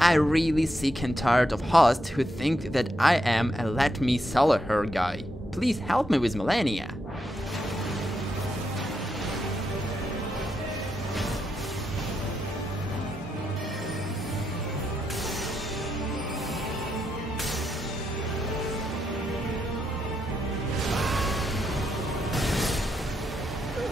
I really sick and tired of hosts who think that I am a Let Me Solo Her guy. Please help me with Malenia.